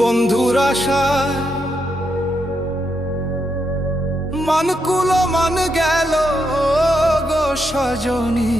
বন্ধুর আশায় কুলো মন গেল গো সজনী।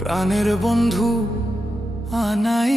প্রাণের বন্ধু আনাই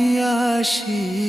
আসিল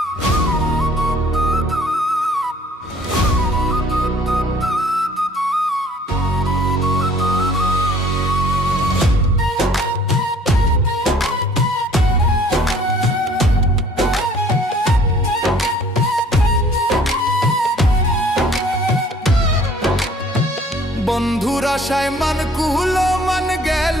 বন্ধুর আশায় মান কুলো, মান গেল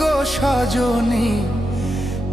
গো সজনী।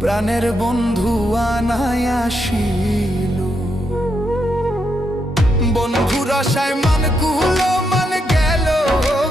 প্রাণের বন্ধু আনাই আসিল। বন্ধুর আশায় মান কুলো, মান গেল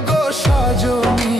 গো সজনী।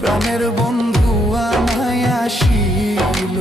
প্রাণের বন্ধু আনাই আসিল।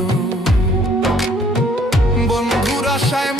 বন্ধুর আশায়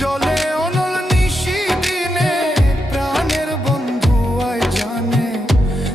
জলে অনল নিশি দিনে প্রাণের বন্ধু জানে,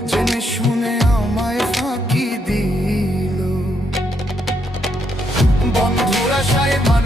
জেনে শুনে আমায় ফাঁকি দিল। বন্ধুরা মান মান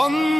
One